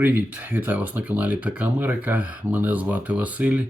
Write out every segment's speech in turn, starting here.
Привіт! Вітаю вас на каналі Така Америка. Мене звати Василь.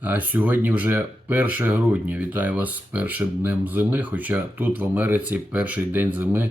А сьогодні вже 1 грудня. Вітаю вас з першим днем зими. Хоча тут в Америці перший день зими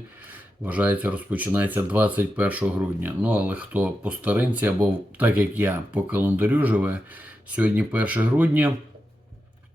вважається розпочинається 21 грудня. Ну але хто по старинці або так як я по календарю живе, сьогодні 1 грудня.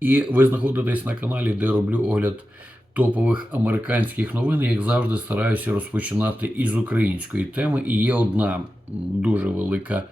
І ви знаходитесь на каналі, де роблю огляд топових американських новин. Як завжди, стараюся розпочинати із української теми. І є одна дуже велика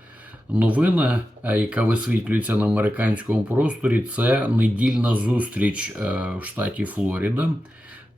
новина, е, яка висвітлюється на американському просторі. Це недільна зустріч е, в штаті Флорида.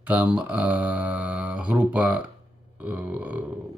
Там е, група.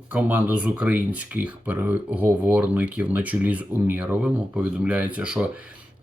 Команда з українських переговорників на чолі з Умєровим повідомляється, що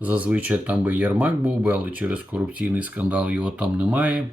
зазвичай там би Єрмак був би, але через корупційний скандал його там немає.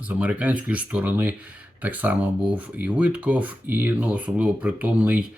З американської сторони так само був і Витков, і ну, особливо притомний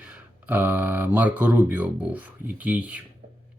а, Марко Рубіо був, який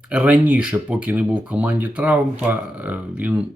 раніше, поки не був в команді Трампа, е, він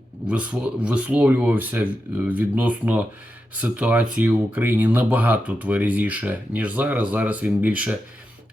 висловлювався відносно ситуації в Україні набагато тверезіше, ніж зараз. Зараз він більше е,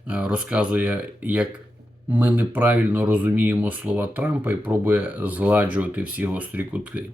розказує, як ми неправильно розуміємо слова Трампа і пробує згладжувати всі гострі кутки.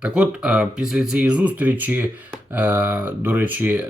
Так от, а, після цієї зустрічі, е, до речі,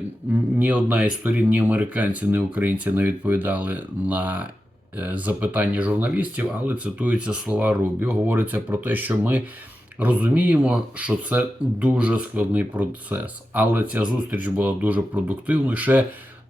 ні одна із сторін, ні американці, ні українці не відповідали на е, запитання журналістів, але цитуються слова Рубіо. Говориться про те, що ми розуміємо, що це дуже складний процес, але ця зустріч була дуже продуктивною.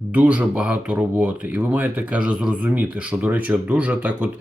Дуже багато роботи. І ви маєте, каже, зрозуміти, що, до речі, дуже так, от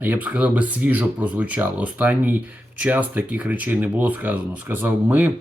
я б сказав би, свіжо прозвучало. Останній час таких речей не було сказано. Сказав, ми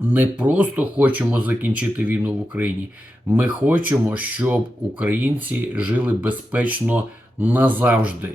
не просто хочемо закінчити війну в Україні, ми хочемо, щоб українці жили безпечно назавжди.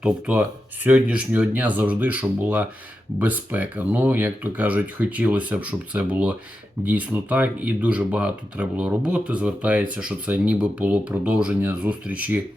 Тобто сьогоднішнього дня завжди, щоб була безпека. Ну, як то кажуть, хотілося б, щоб це було дійсно так, і дуже багато треба було роботи. Звертається, що це ніби було продовження зустрічі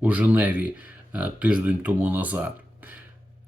у Женеві е, тиждень тому назад.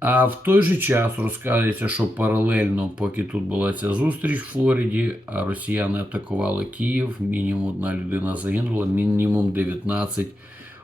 А в той же час розказується, що паралельно, поки тут була ця зустріч в Флориді, а росіяни атакували Київ, мінімум одна людина загинула, мінімум 19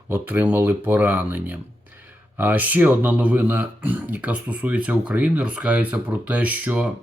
отримали поранення. А ще одна новина, яка стосується України, розказується про те, що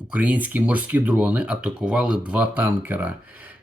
українські морські дрони атакували два танкера,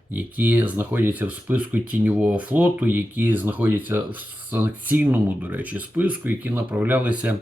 які знаходяться в списку тіньового флоту, які знаходяться в санкційному, до речі, списку, які направлялися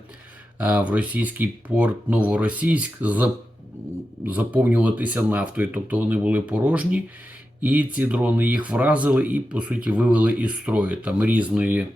в російський порт Новоросійськ за- заповнюватися нафтою. Тобто вони були порожні, і ці дрони їх вразили і, по суті, вивели із строю. Там різної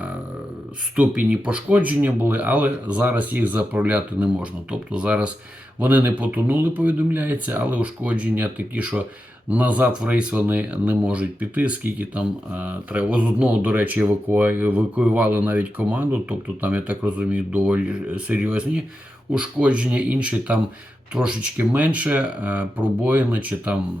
ступені пошкодження були, але зараз їх заправляти не можна. Тобто зараз вони не потонули, повідомляється, але ушкодження такі, що назад в рейс вони не можуть піти, скільки там а, треба. З одного, до речі, евакуювали навіть команду, тобто там, я так розумію, доволі серйозні ушкодження, інші там трошечки менше а, пробоїна чи там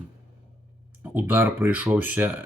удар прийшовся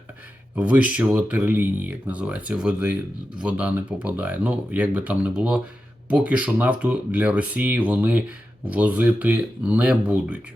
вище ватерлінії, як називається, води, вода не попадає. Ну, як би там не було, поки що нафту для Росії вони возити не будуть.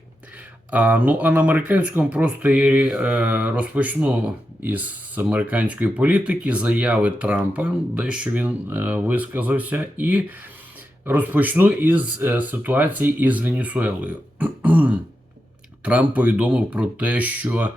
А, ну, а на американському просторі е, розпочну із американської політики заяви Трампа, дещо він е, висказався, і розпочну із е, ситуації із Венесуелою. Трамп повідомив про те, що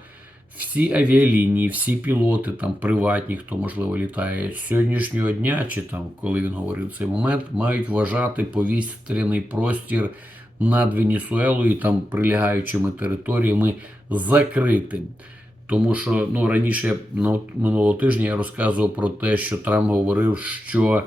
всі авіалінії, всі пілоти, там приватні, хто можливо літає з сьогоднішнього дня, чи там, коли він говорив цей момент, мають вважати повітряний простір над Венесуелою там прилягаючими територіями закритим. Тому що ну раніше на минулого тижня я розказував про те, що Трамп говорив, що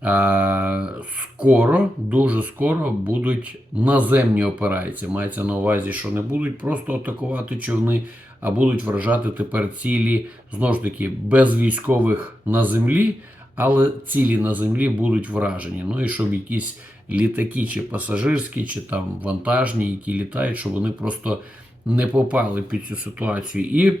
а, скоро, дуже скоро будуть наземні операції. Мається на увазі, що не будуть просто атакувати човни, а будуть вражати тепер цілі знову ж таки без військових на землі, але цілі на землі будуть вражені. Ну і щоб якісь літаки, чи пасажирські, чи там вантажні, які літають, щоб вони просто не попали під цю ситуацію. І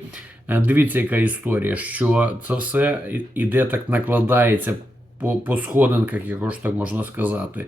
е, дивіться, яка історія, що це все іде так накладається по, по сходинках, ж так можна сказати.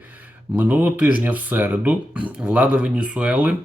Минулого тижня в середу влада Венесуели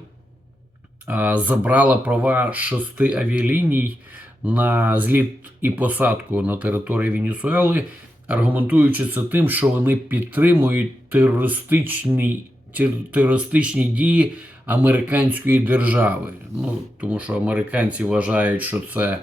забрала права шести авіаліній на зліт і посадку на території Венесуели, аргументуючи це тим, що вони підтримують терористичні, тер- терористичні дії американської держави. Ну, тому що американці вважають, що це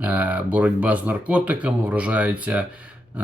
е, боротьба з наркотиками, вражаються е,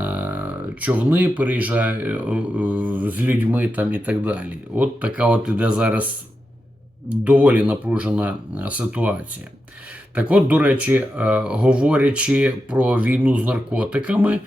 човни, переїжджають е, е, з людьми там і так далі. От така от іде зараз доволі напружена е, ситуація. Так от, до речі, е, говорячи про війну з наркотиками,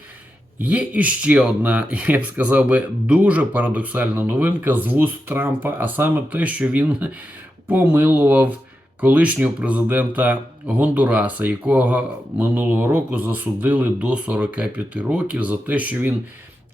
є іще одна, я б сказав би, дуже парадоксальна новинка з вуст Трампа, а саме те, що він помилував колишнього президента Гондураса, якого минулого року засудили до 45 років за те, що він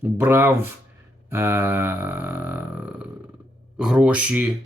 брав е- гроші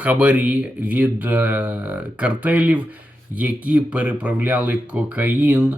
хабарі від е, картелів, які переправляли кокаїн,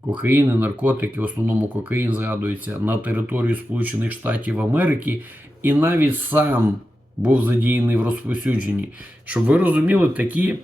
кокаїн і наркотики, в основному кокаїн згадується, на територію Сполучених Штатів Америки, і навіть сам був задіяний в розповсюдженні. Щоб ви розуміли, такі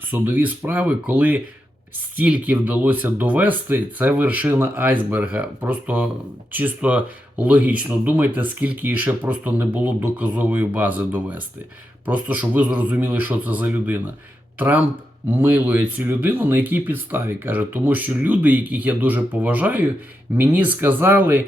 судові справи, коли стільки вдалося довести, це вершина айсберга. Просто чисто логічно думайте, скільки ще просто не було доказової бази довести. Просто щоб ви зрозуміли, що це за людина. Трамп милує цю людину на якій підставі каже, тому що люди, яких я дуже поважаю, мені сказали,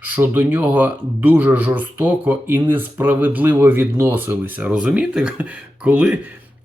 що до нього дуже жорстоко і несправедливо відносилися. Розумієте, коли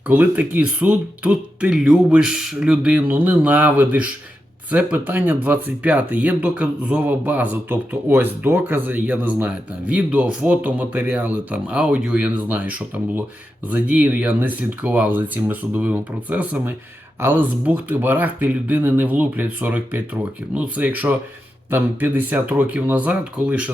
коли такий суд, тут ти любиш людину, ненавидиш. Це питання 25. Є доказова база. Тобто, ось докази, я не знаю, там відео, фото, матеріали, там аудіо, я не знаю, що там було задіяно. Я не слідкував за цими судовими процесами. Але з бухти-барахти людини не влуплять 45 років. Ну, це якщо там 50 років назад, коли ще,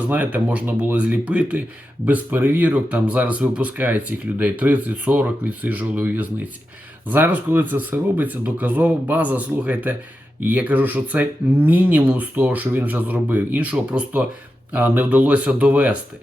знаєте, можна було зліпити без перевірок, там зараз випускають цих людей 30-40 відсиджували у в'язниці. Зараз, коли це все робиться, доказова база, слухайте, я кажу, що це мінімум з того, що він вже зробив. Іншого просто не вдалося довести.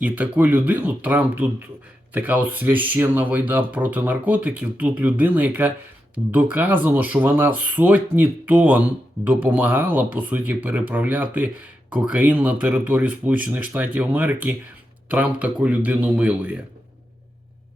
І таку людину Трамп тут така от священна війна проти наркотиків. Тут людина, яка доказано, що вона сотні тонн допомагала по суті переправляти кокаїн на територію Сполучених Штатів Америки. Трамп таку людину милує.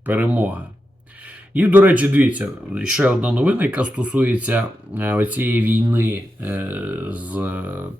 Перемога. І, до речі, дивіться, ще одна новина, яка стосується е, цієї війни е, з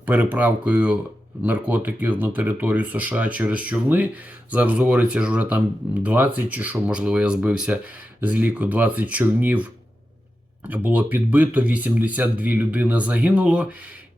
переправкою наркотиків на територію США через човни. Зараз говориться, що вже там 20 чи що, можливо, я збився з ліку, 20 човнів було підбито, 82 людини загинуло.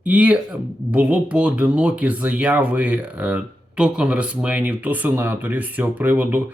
І було поодинокі заяви е, то конгресменів, то сенаторів з цього приводу,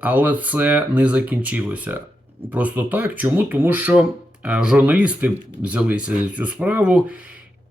але це не закінчилося. Просто так. Чому? Тому що е, журналісти взялися за цю справу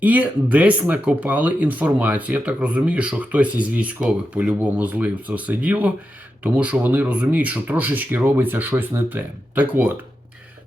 і десь накопали інформацію. Я так розумію, що хтось із військових по-любому злив це все діло, тому що вони розуміють, що трошечки робиться щось не те. Так от,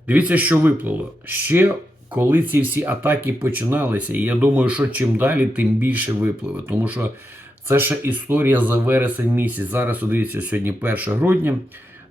дивіться, що виплило. Ще коли ці всі атаки починалися, і я думаю, що чим далі, тим більше випливе, тому що це ще історія за вересень місяць. Зараз, дивіться, сьогодні 1 грудня.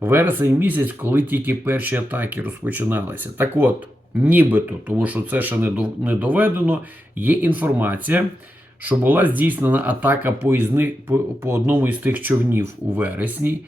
Вересень місяць, коли тільки перші атаки розпочиналися. Так от, нібито, тому що це ще не доведено, є інформація, що була здійснена атака по, ізни, по, по одному із тих човнів у вересні,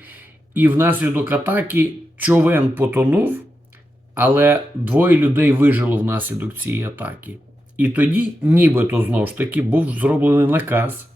і внаслідок атаки човен потонув, але двоє людей вижило внаслідок цієї атаки. І тоді, нібито знову ж таки, був зроблений наказ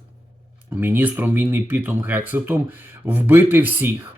міністром війни Пітом Хексетом вбити всіх.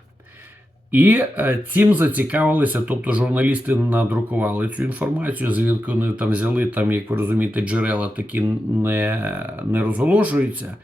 І е, цим зацікавилися, тобто журналісти надрукували цю інформацію, звідки вони там взяли, там, як ви розумієте, джерела такі не, не розголошуються.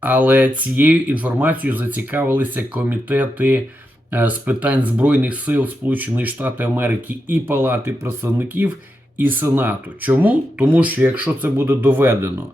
Але цією інформацією зацікавилися комітети з питань Збройних сил Сполучених Штатів Америки і Палати представників і Сенату. Чому? Тому що якщо це буде доведено,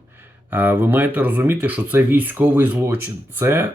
е, ви маєте розуміти, що це військовий злочин. Це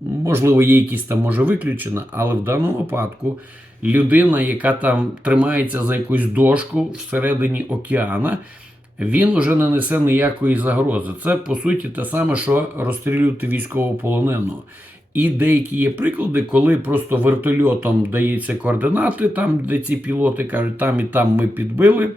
можливо, є якісь там може виключена, але в даному випадку людина, яка там тримається за якусь дошку всередині океана, він уже не несе ніякої загрози. Це по суті те саме, що розстрілювати військовополоненого. І деякі є приклади, коли просто вертольотом дається координати, там, де ці пілоти кажуть, там і там ми підбили.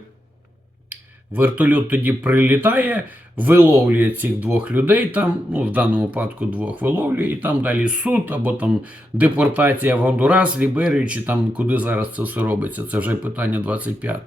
Вертольот тоді прилітає, виловлює цих двох людей, там, ну, в даному випадку двох виловлює, і там далі суд або там депортація в Гондурас, Ліберію, чи там куди зараз це все робиться. Це вже питання 25.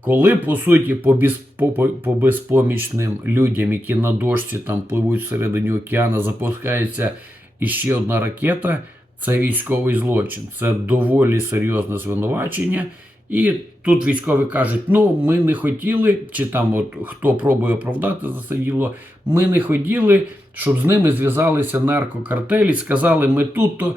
Коли, по суті, по, без, по, по, по безпомічним людям, які на дошці там пливуть всередині океану, запускається іще одна ракета, це військовий злочин. Це доволі серйозне звинувачення. І тут військові кажуть: ну ми не хотіли, чи там от хто пробує оправдати за це діло, ми не хотіли, щоб з ними зв'язалися наркокартелі, сказали, ми тут то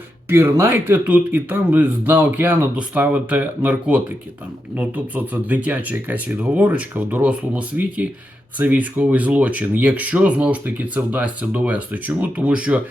пірнайте тут, і там з дна океану доставите наркотики. Там. Ну тобто це дитяча якась відговорочка в дорослому світі. Це військовий злочин. Якщо знову ж таки це вдасться довести. Чому? Тому що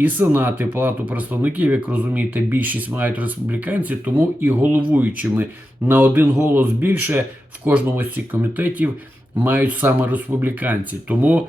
і Сенат, і Палату представників, як розумієте, більшість мають республіканці, тому і головуючими на один голос більше в кожному з цих комітетів мають саме республіканці. Тому,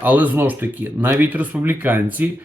але знову ж таки, навіть республіканці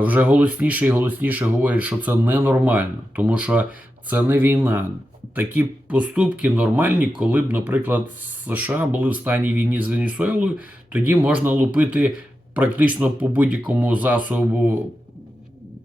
вже голосніше і голосніше говорять, що це ненормально, тому що це не війна. Такі поступки нормальні, коли б, наприклад, США були в стані війни з Венесуелою, тоді можна лупити практично по будь-якому засобу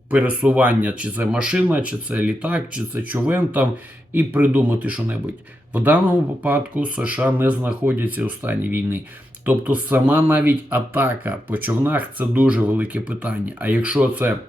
пересування, чи це машина, чи це літак, чи це човен там, і придумати що-небудь. В даному випадку США не знаходяться у стані війни. Тобто, сама навіть атака по човнах це дуже велике питання. А якщо це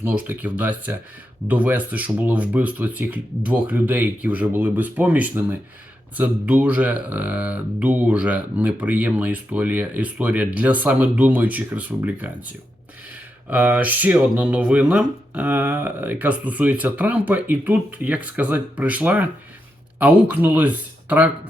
знову ж таки вдасться довести, що було вбивство цих двох людей, які вже були безпомічними. Це дуже е, дуже неприємна історія історія для саме думаючих республіканців. Е, Ще одна новина, е, яка стосується Трампа, і тут, як сказати, прийшла, аукнулось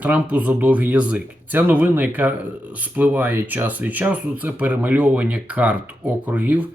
Трампу за довгий язик. Ця новина, яка спливає час від часу, це перемальовування карт округів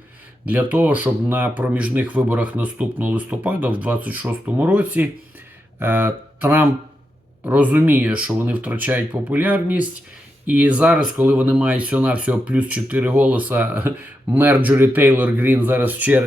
для того, щоб на проміжних виборах наступного листопада, в 26-му році, Трамп розуміє, що вони втрачають популярність. І зараз, коли вони мають всього навсього плюс 4 голоса, Мерджорі Тейлор Грін зараз в, чер...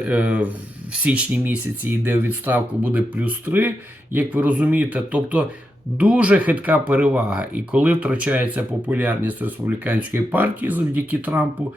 в січні місяці йде в відставку, буде плюс 3, як ви розумієте. Тобто дуже хитка перевага. І коли втрачається популярність республіканської партії завдяки Трампу,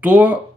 то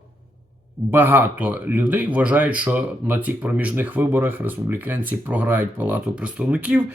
багато людей вважають, що на цих проміжних виборах республіканці програють Палату представників.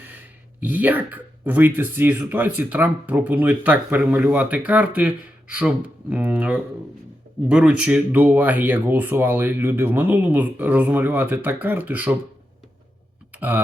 Як вийти з цієї ситуації, Трамп пропонує так перемалювати карти, щоб, беручи до уваги, як голосували люди в минулому, розмалювати так карти, щоб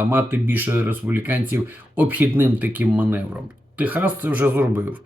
мати більше республіканців обхідним таким маневром. Техас це вже зробив.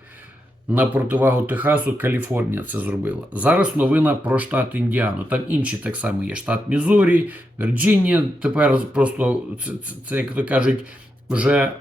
На противагу Техасу Каліфорнія це зробила. Зараз новина про штат Індіану. Там інші так само є: штат Мізурі, Вірджинія. Тепер просто це, це, як то кажуть вже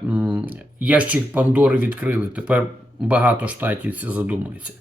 ящик Пандори відкрили. Тепер багато штатів це задумується.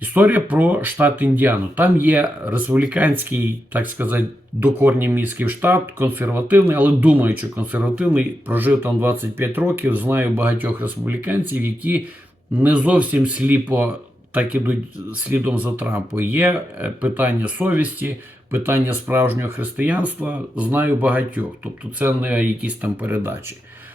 Історія про штат Індіану. Там є республіканський, так сказати, докорні міський штат, консервативний, але думаючи консервативний, прожив там 25 років. Знаю багатьох республіканців, які не зовсім сліпо так ідуть слідом за Трампом. Є питання совісті, питання справжнього християнства знаю багатьох. Тобто це не якісь там передачі.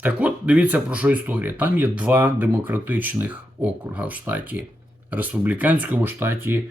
Так от, дивіться про що історія. Там є два демократичних округа в штаті, республіканському штаті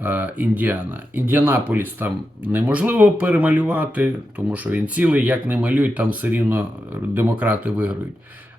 е, Індіана. Індіанаполіс там неможливо перемалювати, тому що він цілий, як не малюють, там все рівно демократи виграють.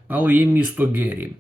Але є місто Геррі.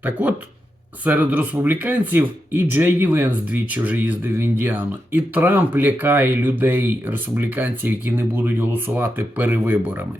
Так от, серед республіканців і Джей Венс двічі вже їздив в Індіану, і Трамп лякає людей, республіканців, які не будуть голосувати перевиборами.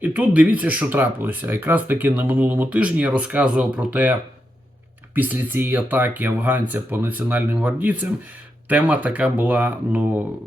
І тут дивіться, що трапилося. Якраз таки на минулому тижні я розказував про те, після цієї атаки афганця по національним гвардійцям, тема така була, ну,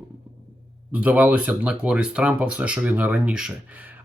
здавалося б, на користь Трампа, все, що він раніше.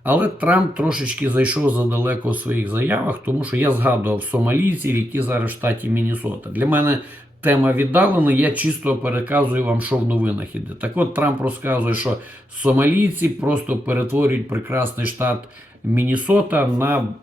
Але Трамп трошечки зайшов задалеко в своїх заявах, тому що я згадував сомалійців, які зараз в штаті Міннесота. Для мене тема віддалена, я чисто переказую вам, що в новинах іде. Так от Трамп розказує, що сомалійці просто перетворюють прекрасний штат Міннесота на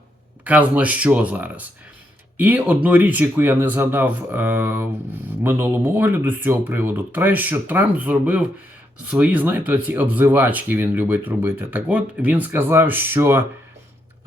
казна що зараз. І одну річ, яку я не згадав е, в минулому огляду з цього приводу, те, що Трамп зробив свої, знаєте, оці обзивачки він любить робити. Так от він сказав, що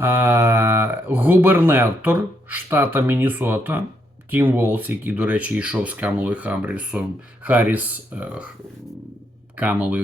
е, губернатор штата Міннесота Тім Волс, який, до речі, йшов з Камалою Хамрісом, Харріс, е, Х-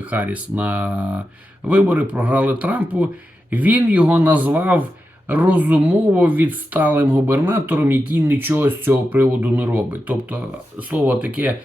Харріс на вибори, програли Трампу. Він його назвав розумово відсталим губернатором, який нічого з цього приводу не робить. Тобто, слово таке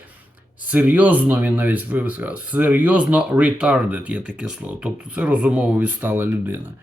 серйозно, він навіть сказав, серйозно retarded є таке слово. Тобто це розумово відстала людина.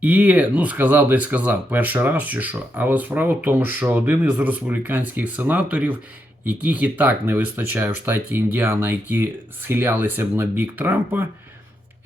І ну, сказав десь сказав перший раз чи що. Але справа в тому, що один із республіканських сенаторів, яких і так не вистачає в штаті Індіана, які схилялися б на бік Трампа,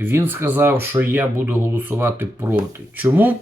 він сказав, що я буду голосувати проти. Чому?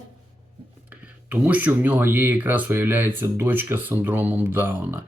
Тому що в нього є якраз виявляється дочка з синдромом Дауна.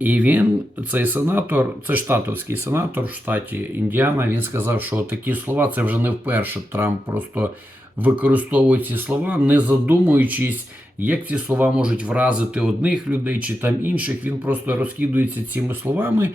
І він, цей сенатор, це штатовський сенатор в штаті Індіана, він сказав, що такі слова це вже не вперше. Трамп просто використовує ці слова, не задумуючись, як ці слова можуть вразити одних людей чи там інших. Він просто розкидується цими словами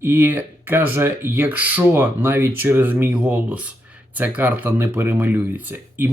і каже: якщо навіть через мій голос ця карта не перемалюється, і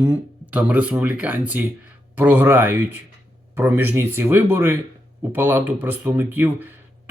там республіканці програють проміжні ці вибори у Палату представників,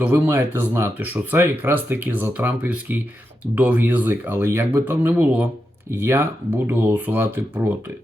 то ви маєте знати, що це якраз таки за Трампівський довгий язик. Але як би там не було, я буду голосувати проти.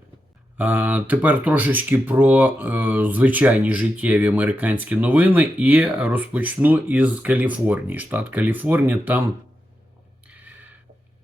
А, тепер трошечки про е, звичайні життєві американські новини і розпочну із Каліфорнії. Штат Каліфорнія там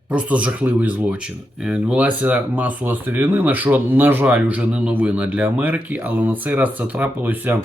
просто жахливий злочин. Е, Відбулася масова стрілянина, що, на жаль, уже не новина для Америки, але на цей раз це трапилося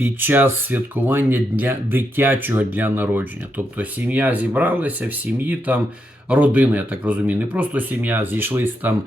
під час святкування дня дитячого дня народження. Тобто сім'я зібралася, в сім'ї там родина, я так розумію, не просто сім'я, зійшлись там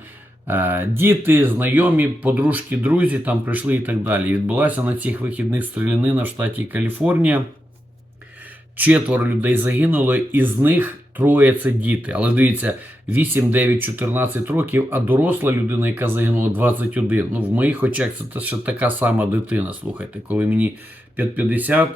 е, діти, знайомі, подружки, друзі там прийшли і так далі. Відбулася на цих вихідних стрілянина в штаті Каліфорнія. Четверо людей загинуло, із них троє це діти. Але дивіться, 8, 9, 14 років, а доросла людина, яка загинула 21. Ну, в моїх очах це ще така сама дитина. Слухайте, коли мені 5-50,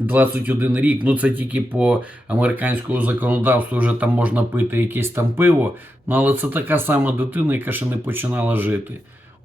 21 рік, ну це тільки по американському законодавству вже там можна пити якесь там пиво. Ну але це така сама дитина, яка ще не починала жити.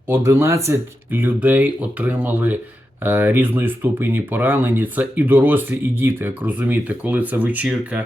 11 людей отримали е, різної ступені поранені. Це і дорослі, і діти. Як розумієте, коли це вечірка,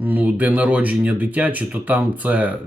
ну, день народження дитячі, то там це,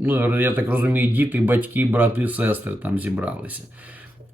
ну, я так розумію, діти, батьки, брати, сестри там зібралися.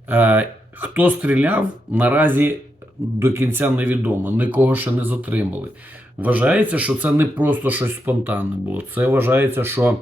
Е, хто стріляв, наразі до кінця невідомо, нікого ще не затримали. Вважається, що це не просто щось спонтанне було. Це вважається, що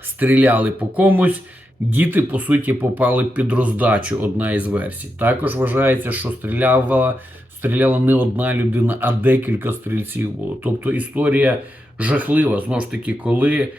стріляли по комусь. Діти, по суті, попали під роздачу, одна із версій. Також вважається, що стріляла, стріляла не одна людина, а декілька стрільців було. Тобто історія жахлива. Знову ж таки, коли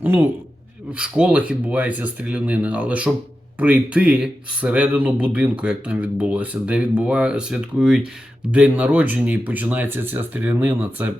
ну, в школах відбувається стрілянина, але щоб прийти всередину будинку, як там відбулося, де відбуває, святкують день народження і починається ця стрілянина, це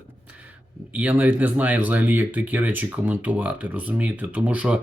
я навіть не знаю взагалі, як такі речі коментувати, розумієте? Тому що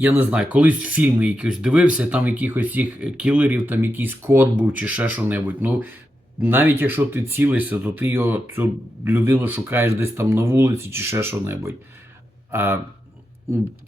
я не знаю, колись фільми якісь дивився, там якихось цих кілерів, там якийсь код був чи ще що-небудь. Ну, навіть якщо ти цілишся, то ти його, цю людину шукаєш десь там на вулиці чи ще що-небудь. А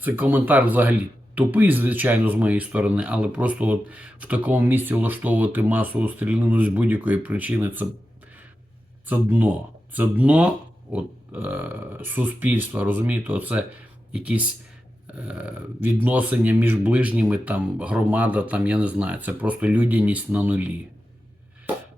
це коментар взагалі тупий, звичайно, з моєї сторони, але просто от в такому місці влаштовувати масову стрілянину з будь-якої причини це, це дно. Це дно от, е, суспільства, розумієте, оце якісь відносини між ближніми, там, громада, там, я не знаю, це просто людяність на нулі.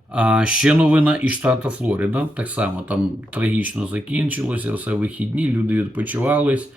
А ще новина із штату Флорида. Так само там трагічно закінчилося, все вихідні, люди відпочивались,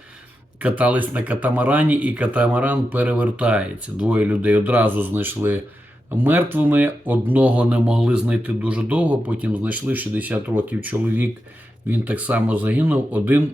катались на катамарані, і катамаран перевертається. Двоє людей одразу знайшли мертвими, одного не могли знайти дуже довго, потім знайшли 60 років чоловік. Він так само загинув. Один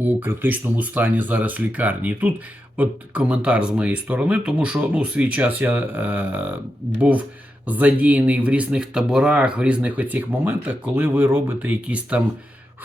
у критичному стані зараз в лікарні. І тут от коментар з моєї сторони, тому що ну, в свій час я е, був задіяний в різних таборах, в різних оцих моментах, коли ви робите якісь там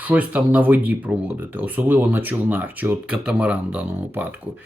щось там на воді проводите, особливо на човнах, чи от катамаран в даному випадку.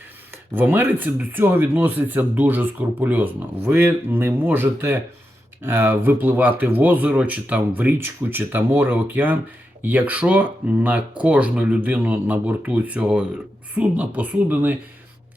В Америці до цього відноситься дуже скрупульозно. Ви не можете е, випливати в озеро, чи там в річку, чи там море, океан, якщо на кожну людину на борту цього судна, посудини,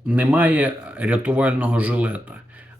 немає рятувального жилета.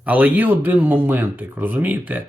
Але є один моментик, розумієте?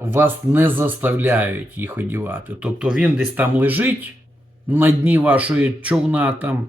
Вас не заставляють їх одівати. Тобто він десь там лежить на дні вашої човна, там,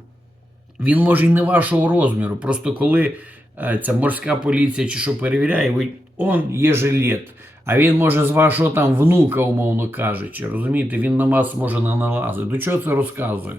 він може і не вашого розміру. Просто коли е, ця морська поліція чи що перевіряє, ви он є жилет. А він може з вашого там внука, умовно кажучи, розумієте, він на вас може не налазити. До чого це розказує?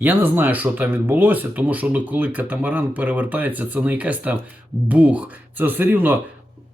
Я не знаю, що там відбулося, тому що ну, коли катамаран перевертається, це не якась там бух. Це все рівно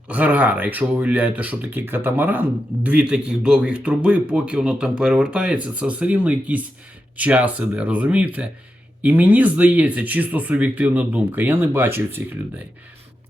гаргара. Якщо ви уявляєте, що такий катамаран, дві таких довгих труби, поки воно там перевертається, це все рівно якийсь час іде, розумієте? І мені здається, чисто суб'єктивна думка, я не бачив цих людей.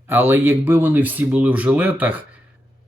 Але якби вони всі були в жилетах,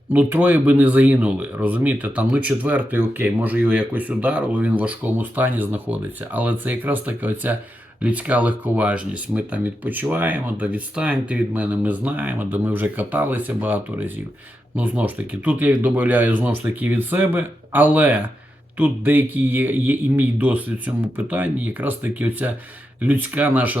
ну троє би не загинули. Розумієте, там ну четвертий, окей, може його якось ударило, він в важкому стані знаходиться. Але це якраз така оця людська легковажність. Ми там відпочиваємо, да відстаньте від мене, ми знаємо, да ми вже каталися багато разів. Ну, знову ж таки, тут я додаю знову ж таки від себе, але тут деякий є, є і мій досвід в цьому питанні, якраз таки оця людська наша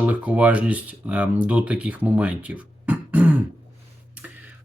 легковажність ем, до таких моментів.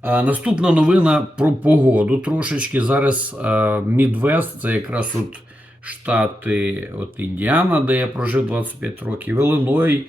Наступна новина про погоду трошечки. Зараз Мідвест, це якраз от штати от Індіана, де я прожив 25 років, Іллиной,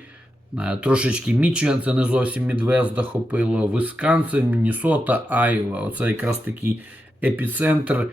трошечки Мічиган, це не зовсім Мідвест захопило, Висконсин, Міннесота, Айова. Оце якраз такий епіцентр.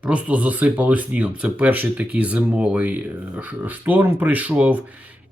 Просто засипало снігом. Це перший такий зимовий е, шторм прийшов.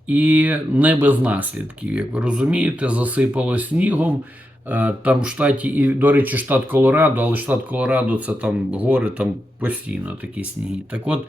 І не без наслідків, як ви розумієте, засипало снігом. Е, Там в штаті, і, до речі, штат Колорадо, але штат Колорадо це там гори, там постійно такі сніги. Так от,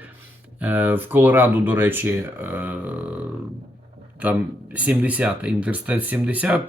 е, в Колорадо, до речі, е, там 70 інтерстат 70,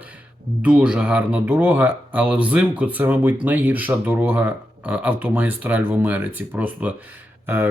дуже гарна дорога, але взимку це, мабуть, найгірша дорога автомагістраль в Америці. Просто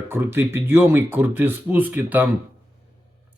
крути підйоми, крути спуски там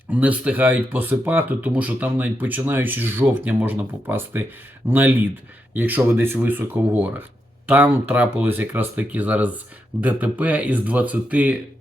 не встигають посипати, тому що там навіть починаючи з жовтня можна попасти на лід, якщо ви десь високо в горах. Там трапилось якраз таки зараз ДТП із 20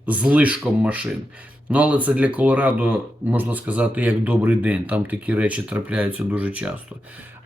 злишком машин. Ну, але це для Колорадо, можна сказати, як добрий день. Там такі речі трапляються дуже часто.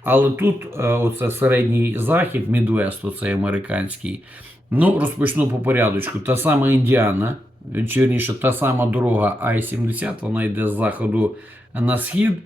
Але тут, е, оце середній захід, Мідвест, оцей американський. Ну, розпочну по порядочку. Та сама Індіана, вірніше, та сама дорога Ай-70, вона йде з заходу на схід.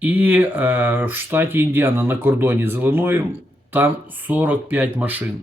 І е, в штаті Індіана на кордоні з Іллиною там 45 машин.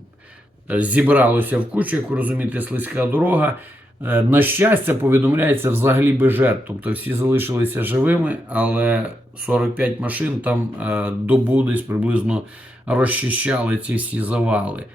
Е, Зібралося в кучу, як ви розумієте, слизька дорога. Е, На щастя, повідомляється взагалі без жертв. Тобто всі залишилися живими, але 45 машин там е, добу десь приблизно розчищали ці всі завали.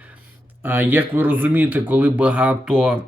А як ви розумієте, коли багато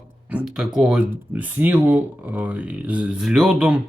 такого снігу е, з- льодом,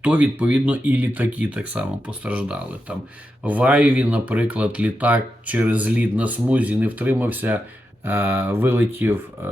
то відповідно і літаки так само постраждали. Там в Айові, наприклад, літак через лід на смузі не втримався, е, вилетів е,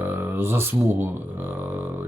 за смугу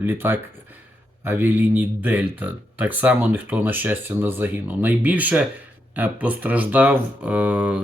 літак авіаліній Дельта. Так само ніхто, на щастя, не загинув. Найбільше постраждав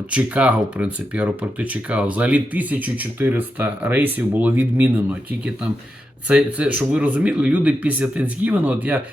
Чикаго, в принципі, аеропорти Чикаго. Взагалі 1400 рейсів було відмінено. Тільки там це, це щоб ви розуміли, люди після Тенсківена, от я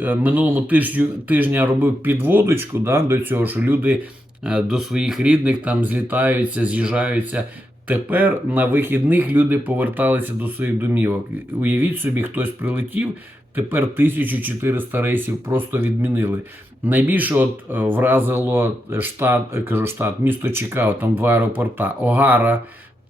е, минулому тижню тижня робив підводочку да, до цього, що люди е, до своїх рідних там злітаються, з'їжджаються. Тепер на вихідних люди поверталися до своїх домівок. Уявіть собі, хтось прилетів. Тепер 1400 рейсів просто відмінили. Найбільше от е, вразило штат, кажу штат, місто Чикаго, там два аеропорта. Огара,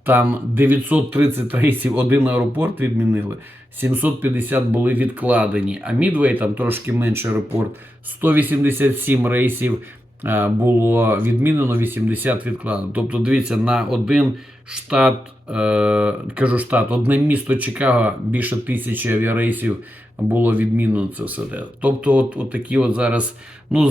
там 930 рейсів, один аеропорт відмінили, 750 були відкладені. А Мідвей, там трошки менший аеропорт, 187 рейсів е, було відмінено, 80 відкладено. Тобто, дивіться, на один штат, е, кажу штат, одне місто Чикаго більше тисячі авіарейсів було відмінено це все. те. Тобто, от, от такі от зараз ну,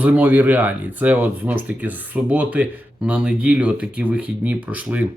зимові реалії. Це от знову ж таки з суботи на неділю от такі вихідні пройшли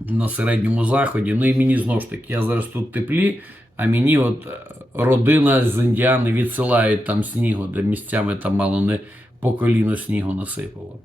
на середньому заході. Ну і мені знову ж таки, я зараз тут теплі, а мені от е, родина з Індіани відсилають там снігу, де місцями там мало не по коліно снігу насипало.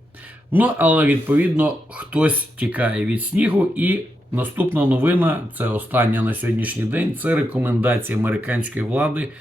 Ну, але відповідно хтось тікає від снігу, і наступна новина це остання на сьогоднішній день. Це рекомендації американської влади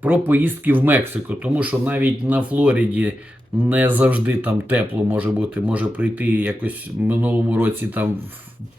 про поїздки в Мексику, тому що навіть на Флориді не завжди там тепло може бути. Може прийти якось в минулому році там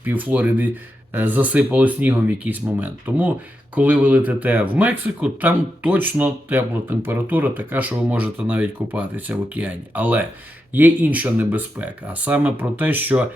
пів Флориди е, засипало снігом в якийсь момент. Тому, коли ви летите в Мексику, там точно тепла температура, така, що ви можете навіть купатися в океані. Але є інша небезпека, а саме про те, що е,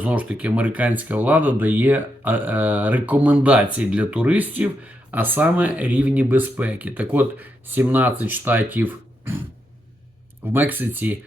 знову ж таки американська влада дає е, рекомендації для туристів, а саме рівні безпеки. Так от, 17 штатів в Мексиці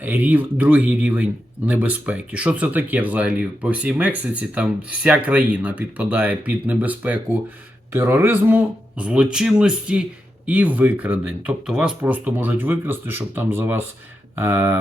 рів, другий рівень небезпеки. Що це таке взагалі? По всій Мексиці там вся країна підпадає під небезпеку тероризму, злочинності і викрадень. Тобто вас просто можуть викрасти, щоб там за вас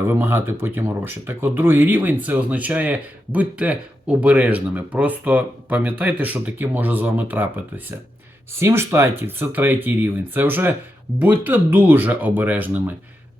вимагати потім гроші. Так от другий рівень це означає будьте обережними. Просто пам'ятайте, що таке може з вами трапитися. Сім штатів це третій рівень. Це вже будьте дуже обережними.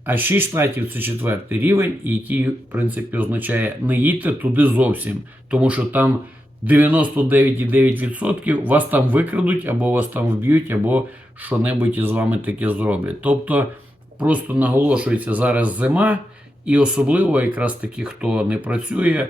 А 6 штатів це четвертий рівень, який, в принципі, означає не їдьте туди зовсім, тому що там 99,9% вас там викрадуть, або вас там вб'ють, або що-небудь із вами таке зроблять. Тобто просто наголошується зараз зима, і особливо якраз таки, хто не працює,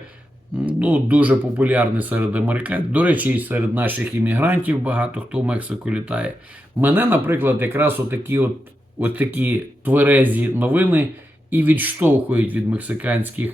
ну, дуже популярний серед американців. До речі, і серед наших іммігрантів багато хто в Мексику літає. Мене, наприклад, якраз отакі от, от такі тверезі новини і відштовхують від мексиканських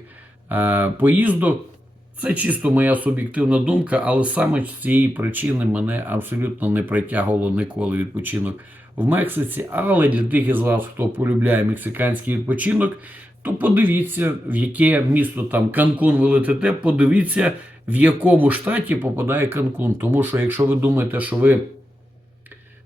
е, поїздок. Це чисто моя суб'єктивна думка, але саме з цієї причини мене абсолютно не притягувало ніколи відпочинок в Мексиці. Але для тих із вас, хто полюбляє мексиканський відпочинок, то подивіться, в яке місто там Канкун ви летите, подивіться, в якому штаті попадає Канкун. Тому що якщо ви думаєте, що ви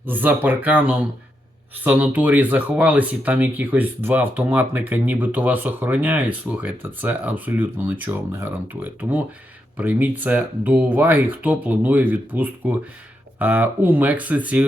за парканом в санаторії заховались і там якихось два автоматника нібито вас охороняють, слухайте, це абсолютно нічого не гарантує. Тому прийміть це до уваги, хто планує відпустку у Мексиці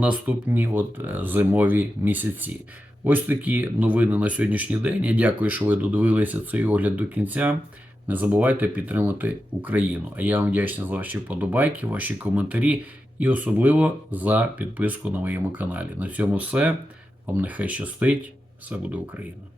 наступні от, е, зимові місяці. Ось такі новини на сьогоднішній день. Я дякую, що ви додивилися цей огляд до кінця. Не забувайте підтримати Україну. А я вам вдячний за ваші вподобайки, ваші коментарі і особливо за підписку на моєму каналі. На цьому все. Вам нехай щастить. Все буде Україна!